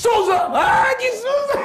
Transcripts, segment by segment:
Souza! Ah, que Souza!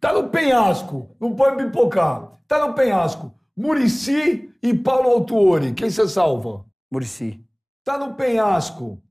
tá no penhasco, não pode pipocar. Tá no penhasco. Murici e Paulo Autuori, quem você salva? Murici. Tá no penhasco.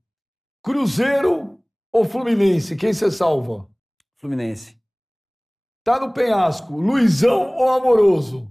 Cruzeiro ou Fluminense, quem você salva? Fluminense. Tá no penhasco. Luizão ou Amoroso?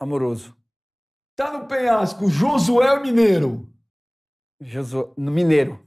Amoroso. Tá no penhasco. Josué Mineiro? Josu... No Mineiro.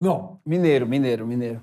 Não. Mineiro, Mineiro, Mineiro.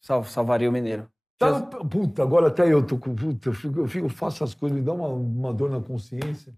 Sal, salvaria o Mineiro. Tá no... Puta, agora até eu tô com. Puta, eu, fico, eu, fico, eu faço as coisas, me dá uma, uma dor na consciência.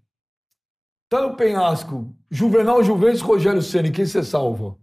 Tá no penhasco. Juvenal Juventus, Rogério Ceni, quem você salva?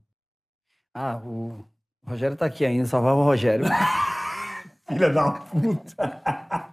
Ah, o Rogério tá aqui ainda, salvava o Rogério. Filha da puta.